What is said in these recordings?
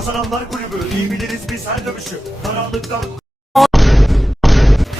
Kazananlar kulübü iyi biliriz biz her dövüşü. Karanlıktan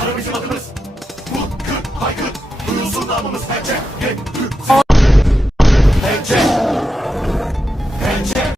Kara bizim adımız. Bu kır haykır Duyulsun namımız pençe se Pençe. Pençe.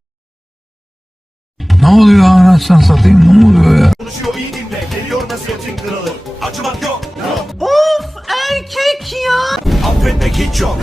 Ne oluyor anasını satayım? Ne oluyor ya? Konuşuyor iyi dinle. Geliyor nasihatin kralı. Acımak yok. Yok Of erkek ya. Affetmek hiç yok.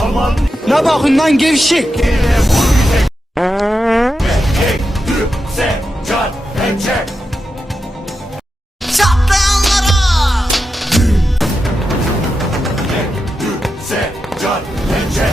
Aman Ne bakın lan gevşek. Vur Pençe Çatlayanlara. Hey hü se can Pençe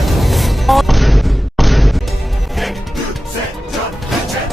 Hey hü se can Pençe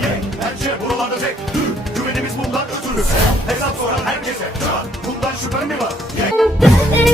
Hey pençe buralarda tek Hü, Güvenimiz bundan ötürü Hesap soran herkese Can bundan şüphen mi var Hey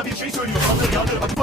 sana bir şey söylüyor kalır yanır acı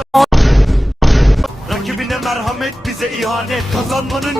Rakibine merhamet bize ihanet. Kazanmanın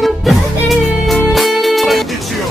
geçiyor.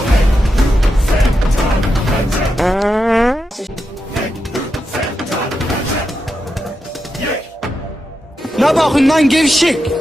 Ne bakın lan gevşek.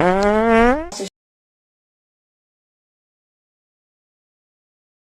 Mm-hmm.